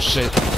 shit.